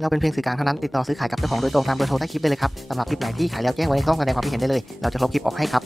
เราเป็นเพียงสื่อกลางเท่านั้น ติดต่อซื้อขายกับเจ้าของโดยตรงตามเบอร์โทรใต้คลิปได้เลยครับสำหรับคลิปไหนที่ขายแล้วแจ้งไว้ในช่องแสดงความคิดเห็นได้เลย เราจะลบคลิปออกให้ครับ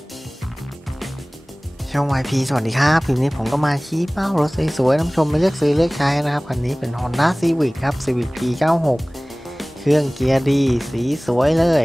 ช่อง YP สวัสดีครับคลิปนี้ผมก็มาชี้เป้ารถสวยๆน้ำชมม่เลือกซื้อเลือกใช้นะครับคันนี้เป็น Honda Civic ครับ Civic P96 เครื่องเกียร์ดี สีสวยเลย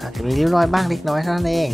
อาจจะมีริ้วรอยบ้างเล็กน้อยเท่านั้นเอง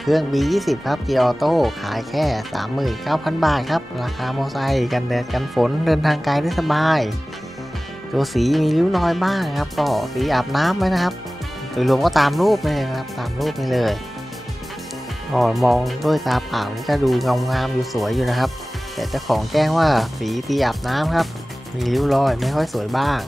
เครื่อง B20 ครับเกียร์ออโต้ขายแค่ 39,000 บาทครับ ราคามอไซค์กันแดดกันฝนเดินทางไกลได้สบาย ตัวสีมีริ้วรอยบ้างครับ ก็สีอาบน้ำไว้นะครับ โดยรวมก็ตามรูปเลยนะครับ ตามรูปนี่เลยก็มองด้วยตาเปล่านี่ก็ดูงางามอยู่สวยอยู่นะครับ แต่เจ้าของแจ้งว่าสีตีอาบน้ำครับ มีริ้วรอยไม่ค่อยสวยบ้าง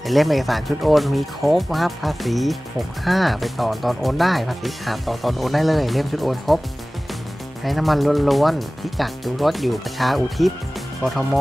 ในเล่มเอกสารชุดโอนมีครบนะครับ ภาษี 65 ไปต่อตอนโอนได้ ภาษีขาดต่อตอนโอนได้เลย เล่มชุดโอนครบใช้น้ำมันล้วนๆพิกัดดูรถอยู่ประชาอุทิศกทม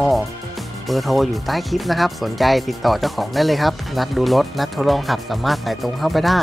เบอร์โทรอยู่ใต้คลิปนะครับ สนใจติดต่อเจ้าของได้เลยครับ นัดดูรถ นัดทดลองขับสามารถสายตรงเข้าไปได้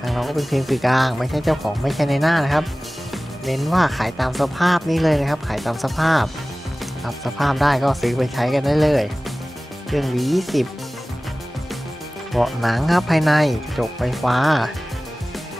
ทางเราก็เป็นเพียงสื่อกลาง ไม่ใช่เจ้าของไม่ใช่ในหน้านะครับ เน้นว่าขายตามสภาพนี่เลยนะครับ ขายตามสภาพปรับสภาพได้ก็ซื้อไปใช้กันได้เลย เครื่อง V20 เบาะหนังครับภายในจกไฟฟ้า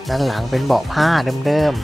ด้านหลังเป็นเบาะผ้าเดิมๆ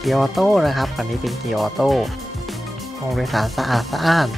เกียร์ออโต้นะครับ อันนี้เป็นเกียร์ออโต้ ห้องโดยสารสะอาดสะอ้าน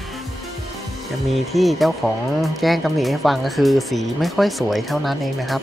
จะมีที่เจ้าของแจ้งตำหนิให้ฟังก็คือ สีไม่ค่อยสวยเท่านั้นเองนะครับ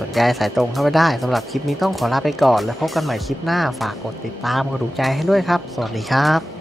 สนใจสายตรงเข้าไปได้สำหรับคลิปนี้ต้องขอลาไปก่อน แล้วพบกันใหม่คลิปหน้าฝากกดติดตามกดถูกใจให้ด้วยครับ สวัสดีครับ